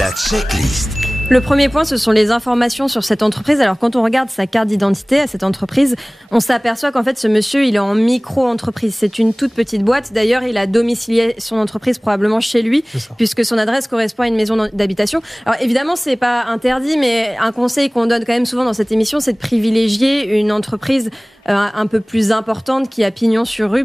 La checklist. Le premier point, ce sont les informations sur cette entreprise. Alors, quand on regarde sa carte d'identité à cette entreprise, on s'aperçoit qu'en fait, ce monsieur, il est en micro-entreprise. C'est une toute petite boîte. D'ailleurs, il a domicilié son entreprise probablement chez lui, puisque son adresse correspond à une maison d'habitation. Alors, évidemment, c'est pas interdit, mais un conseil qu'on donne quand même souvent dans cette émission, c'est de privilégier une entreprise un peu plus importante qui a pignon sur rue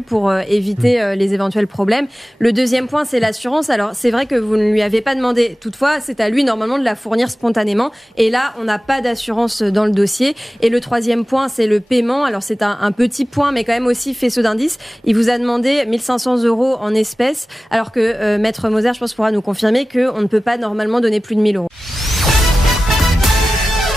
pour euh, éviter mm. euh, les éventuels problèmes. Le deuxième point, c'est l'assurance. Alors, c'est vrai que vous ne lui avez pas demandé. Toutefois, c'est à lui normalement de la fournir spontanément. Et là, on n'a pas d'assurance dans le dossier. Et le troisième point, c'est le paiement. Alors, c'est un, petit point, mais quand même aussi faisceau d'indices. Il vous a demandé 1500 euros en espèces, alors que Maître Moser, je pense, pourra nous confirmer qu'on ne peut pas normalement donner plus de 1000 euros.